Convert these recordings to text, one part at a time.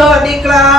สวัสดีครั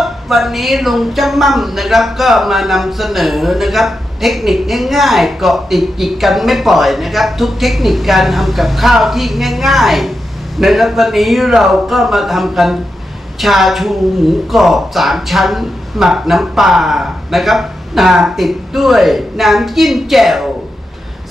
บ วันนี้ลุงจำมั่มนะครับ ก็มานำเสนอนะครับ เทคนิคง่ายๆเกาะติดจิกกันไม่ปล่อยนะครับ ทุกเทคนิคการทำกับข้าวที่ง่ายๆนะครับวันนี้เราก็มาทำกันชาชูหมูกรอบสามชั้น หมักน้ำปลานะครับนาติดด้วยน้ำจิ้มแจ่ว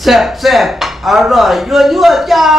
แซ่บๆอร่อยยั่วๆจ้า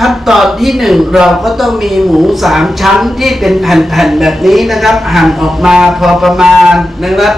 ขั้นตอนที่หนึ่งเราก็ต้องมีหมูสามชั้นที่เป็นแผ่นๆแบบนี้นะครับ หั่นออกมาพอประมาณนะครับ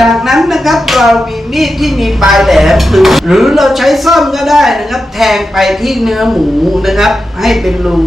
จากนั้นนะครับเรามีมีดที่มีปลายแหลมหรือหรือเราใช้ซ่อมก็ได้นะครับ แทงไปที่เนื้อหมูนะครับ ให้เป็นรู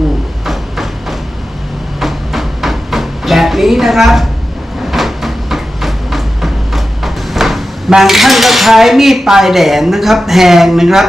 แบบนี้นะครับ บางท่านก็ใช้มีดปลายแหลมนะครับแทงนะครับ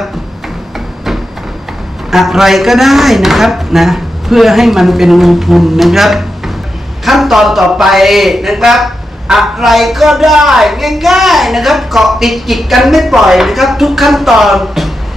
อะไรก็ได้นะครับนะเพื่อให้มันเป็นรูพุนนะครับ ขั้นตอนต่อไปนะครับอะไรก็ได้ง่าย ๆนะครับ เกาะติดจิตกันไม่ปล่อยนะครับ ทุกขั้นตอน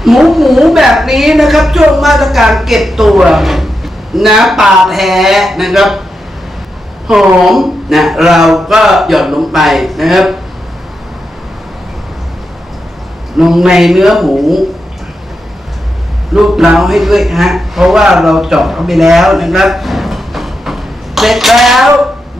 หมูหมูแบบนี้นะครับ ช่วงมาตรการเก็บตัวน้ำปลาแท้นะครับหอมนะเราก็หย่อนลงไปนะครับ ลงในเนื้อหมู รูปเราให้ด้วยฮะ เพราะว่าเราเจาะเข้าไปแล้วนะครับ เสร็จแล้ว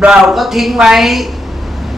เราก็ทิ้งไว้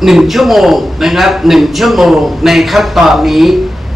หนึ่งชั่วโมงนะครับหนึ่งชั่วโมงในขั้นตอนนี้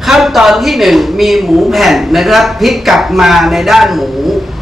ขั้นตอนที่หนึ่งมีหมูแผ่นนะครับพลิกกลับมาในด้านหมู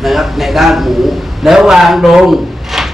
นะครับในด้านหมู แล้ววางลง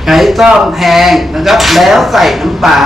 ใช้ซ่อมแทงนะครับ แล้วใส่น้ำปลา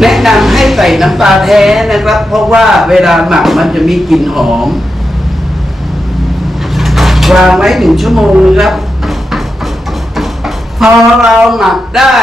แนะนำให้ใส่น้ำปลาแท้นะครับ เพราะว่าเวลาหมักมันจะมีกลิ่นหอม วางไว้หนึ่งชั่วโมงนะครับ พอเราหมักได้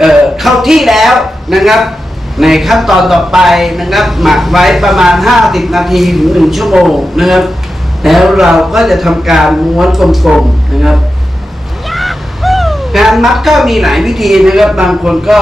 เอ่อเข้าที่แล้วนะครับ ในขั้นตอนต่อไปนะครับ หมักไว้ประมาณ 50 นาทีถึงหนึ่งชั่วโมงนะครับ แล้วเราก็จะทำการม้วนกลมๆนะครับการมัดก็มีหลายวิธีนะครับ บางคนก็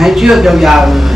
ให้เชือกยาวๆเลย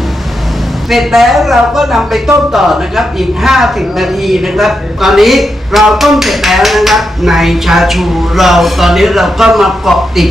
เสร็จแล้วเราก็นำไปต้มต่อนะครับอีก 50 นาทีนะครับ ตอนนี้เราต้มเสร็จแล้วนะครับ ในชาชูเราตอนนี้เราก็มาเกาะติด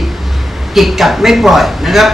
กิดกัดไม่ปล่อยนะครับ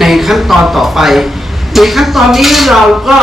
ในขั้นตอนต่อไปในขั้นตอนนี้เราก็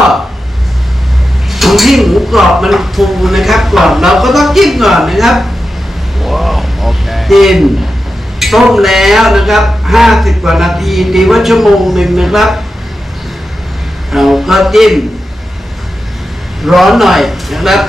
ทำให้หมูกรอบมันฟูนะครับ ก่อนเราก็ต้องจิ้มก่อนนะครับ Wow, okay. จิ้มต้มแล้วนะครับห้าสิบกว่านาทีดีว่าชั่วโมงหนึ่งนะครับ เราก็จิ้มร้อนหน่อยนะครับ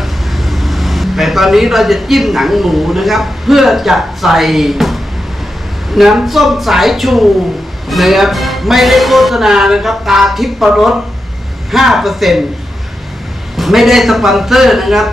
แต่ตอนนี้เราจะจิ้มหนังหมูนะครับ เพื่อจะใส่น้ำส้มสายชูนะครับไม่ได้โฆษณานะครับ ตาทิพย์ประรสห้าเปอร์เซ็นไม่ได้สปอนเซอร์นะครับ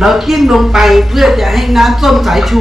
เราจิ้มลงไปเพื่อจะให้น้ำส้มสายชู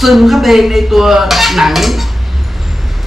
ซึมเข้าไปในตัวหนัง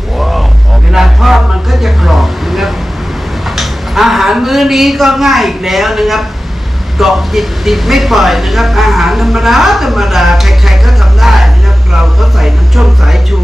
Wow, เว ลาทอดมันก็จะกรอบนะครับ อาหารมื้อนี้ก็ง่ายอีกแล้วนะครับเกาะติดติดไม่ปล่อยนะครับ อาหารธรรมดาธรรมดาใครๆก็ทำได้นะครับ เราก็ใส่น้ำช่มสายชู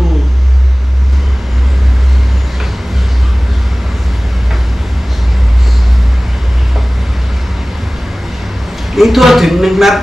นี่ทั่วถึงนะครับ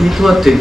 นี่ทั่วถึง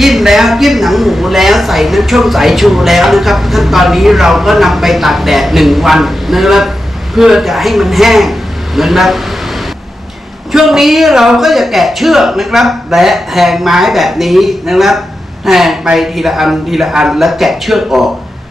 ยิ้มแล้วยิ้มหนังหมูแล้วใส่น้ำช่มสายชูแล้วนะครับขั้นตอนนี้เราก็นำไปตากแดดหนึ่งวันนะครับเพื่อจะให้มันแห้งนะครับช่วงนี้เราก็จะแกะเชือกนะครับ และแทงไม้แบบนี้นะครับแทงไปทีละอันทีละอันแล้วแกะเชือกออก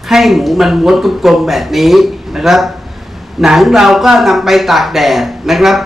ให้หมูมันม้วนกลมๆแบบนี้นะครับ หนังเราก็นำไปตากแดดนะครับ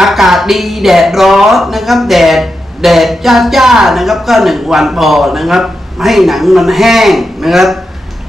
อากาศดีแดดร้อนนะครับ แดด แดดจ้าๆนะครับ ก็หนึ่งวันพอนะครับ ให้หนังมันแห้งนะครับ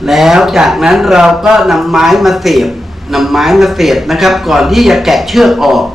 แล้วจากนั้นเราก็นำไม้มาเสียบนำไม้มาเสียบนะครับ ก่อนที่จะแกะเชือกออก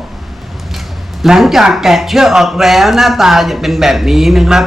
หลังจากแกะเชือกออกแล้วหน้าตาจะเป็นแบบนี้นะครับ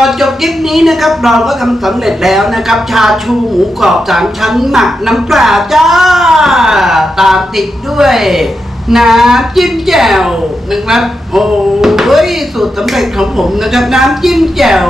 ก่อนจบคลิปนี้นะครับเราก็ทำสำเร็จแล้วนะครับ ชาชูหมูกรอบสามชั้นหมักน้ำปลาจ้า ตามติดด้วยน้ำจิ้มแจ่วนะครับ โอ้ยสูตรสำเร็จของผมนะครับน้ำจิ้มแจ่ว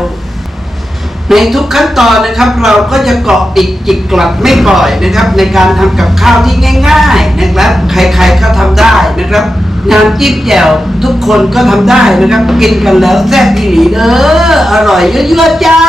ในทุกขั้นตอนนะครับ เราก็จะเกาะติดจิกกลัดไม่ปล่อยนะครับ ในการทำกับข้าวที่ง่าย ๆ นะครับ ใครๆก็ทำได้นะครับ น้ำจิ้มแจ่วทุกคนก็ทำได้นะครับ กินกันแล้วแซ่บดีหลีเด้ออร่อยเยอะๆจ้า